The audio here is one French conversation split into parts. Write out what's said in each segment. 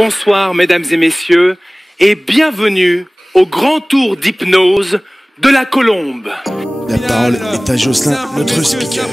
Bonsoir, mesdames et messieurs, et bienvenue au grand tour d'hypnose de la colombe. La parole est à Jocelyn, notre speaker.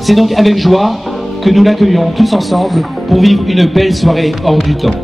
C'est donc avec joie que nous l'accueillons tous ensemble pour vivre une belle soirée hors du temps.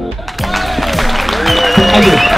Allez.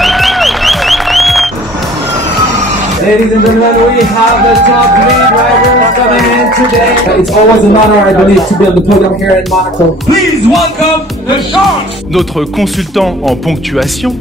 Ladies and gentlemen, we have the top lead riders coming in today. It's always an honor, I believe, to be on the podium here in Monaco. Please welcome the Sharks Notre consultant en ponctuation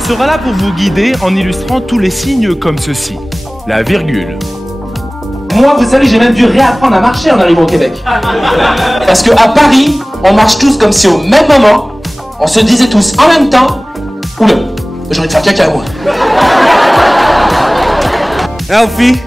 sera là pour vous guider en illustrant tous les signes comme ceci. La virgule. Moi, vous savez, j'ai même dû réapprendre à marcher en arrivant au Québec. Parce que à Paris, on marche tous comme si au même moment, on se disait tous en même temps Oula, j'ai envie de faire caca, moi. Elfie,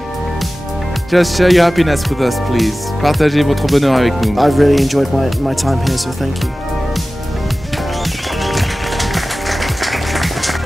just share your happiness with us, please. Partagez votre bonheur avec nous. I've really enjoyed my, my time here, so thank you.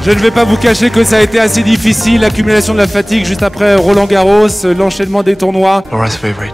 Je ne vais pas vous cacher que ça a été assez difficile, l'accumulation de la fatigue juste après Roland Garros, l'enchaînement des tournois. Laura's favorite.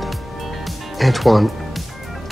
Antoine,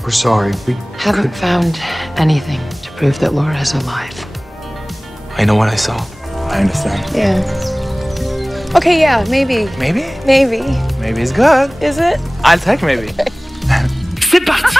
we're sorry. We Haven't found anything to prove that Laura's alive. I know what I saw. I understand. Yeah. Okay, yeah, maybe. Maybe? Maybe. Maybe it's good. Is it? I'll take maybe. C'est parti